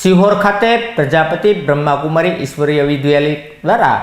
સિહોર ખાતે પ્રજાપતિ બ્રહ્માકુમારી ઈશ્વરીય વિદ્યાલય દ્વારા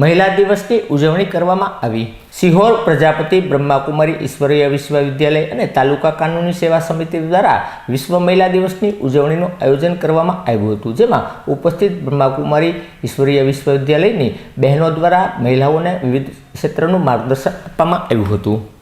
મહિલા દિવસની ઉજવણી કરવામાં આવી. સિહોર પ્રજાપતિ બ્રહ્માકુમારી ઈશ્વરીય વિશ્વવિદ્યાલય અને તાલુકા કાનૂની સેવા સમિતિ દ્વારા વિશ્વ મહિલા દિવસની ઉજવણીનું આયોજન કરવામાં આવ્યું હતું, જેમાં ઉપસ્થિત બ્રહ્માકુમારી ઈશ્વરીય વિશ્વવિદ્યાલયની બહેનો દ્વારા મહિલાઓને વિવિધ ક્ષેત્રનું માર્ગદર્શન આપવામાં આવ્યું હતું.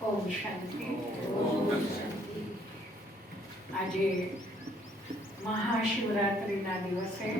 ઓમ શાંતિ. આજે મહાશિવરાત્રિના દિવસે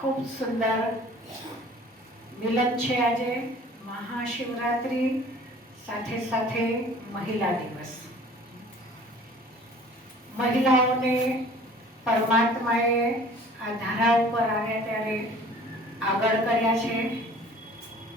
ખૂબ સુંદર મિલન છે આજે મહાશિવરાત્રિ સાથે સાથે મહિલા દિવસ. મહિલાઓને પરમાત્માએ આ ધારા ઉપર આવ્યા ત્યારે આગળ કર્યા છે.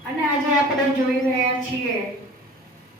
અને આજે આપણે જોઈ રહ્યા છીએ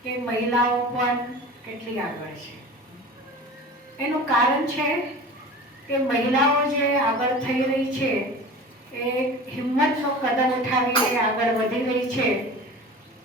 કે મહિલાઓ પણ કેટલી આગળ છે. એનું કારણ છે કે મહિલાઓ જે આગળ થઈ રહી છે, એ હિંમતનો કદમ ઉઠાવીને આગળ વધી રહી છે.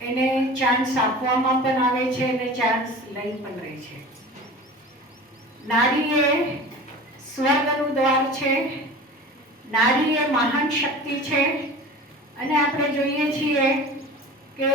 એને ચાન્સ આપવામાં પણ આવે છે અને ચાન્સ લઈ પણ રહી છે. નારી એ સ્વર્ગનું દ્વાર છે નારી એ મહાન શક્તિ છે. અને આપણે જોઈએ છીએ કે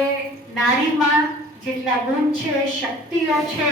નારીમાં જેટલા ગુણ છે, શક્તિઓ છે,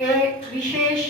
એ વિશેષ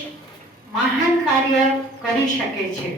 મહાન કાર્ય કરી શકે છે.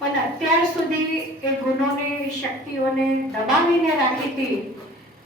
પણ અત્યાર સુધી એ ગુણોને, શક્તિઓને દબાવીને રાખી હતી.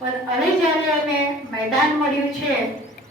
પણ હવે જ્યારે એને મેદાન મળ્યું છે,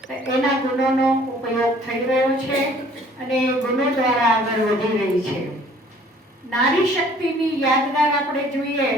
તો એના ગુણોનો ઉપયોગ થઈ રહ્યો છે અને એ ગુણો દ્વારા આગળ વધી રહી છે. નારી શક્તિની યાદગાર આપણે જોઈએ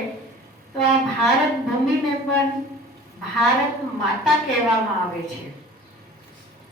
તો આ ભારત ભૂમિને પણ ભારત માતા કહેવામાં આવે છે.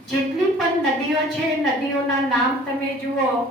જેટલી પણ નદીઓ છે, નદીઓના નામ તમે જુઓ,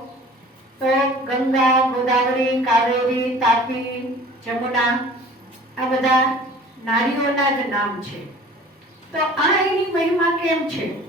તો ગંગા, ગોદાવરી, કાવેરી, તાપી, જમુના, આ બધા નારીઓના જ નામ છે. તો આ એની મહિમા કેમ છે?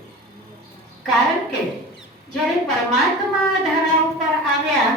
કારણ કે જ્યારે પરમાત્મા ધારા ઉપર આવ્યા,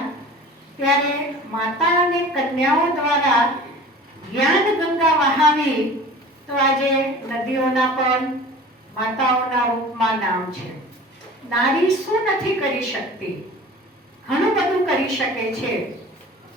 ત્યારે માતા અને કન્યાઓ દ્વારા જ્ઞાન ગંગા વહાવી તો આજે નદીઓના પણ માતાઓના રૂપમાં નામ છે. નારી શું નથી કરી શકતી? ઘણું બધું કરી શકે છે.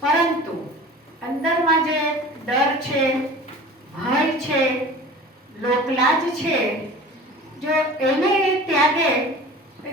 પરંતુ અંદરમાં જે ડર છે, ભય છે, લોકલાજ છે, જો એને ત્યાગે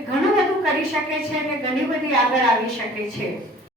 ઘણું બધું કરી શકે છે ને ઘણી બધી આગળ આવી શકે છે.